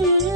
you.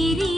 ತೀರಿ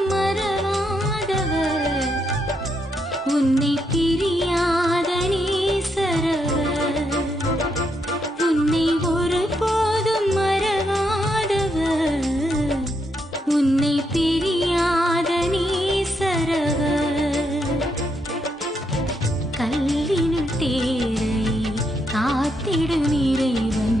கைவிடும் இறைவன்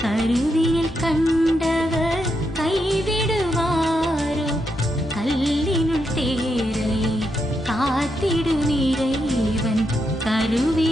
கருவியில் கண்டவர் கைவிடுவாரோ? கல்லினுள் தேரை காத்திடும் இறைவன் கருவி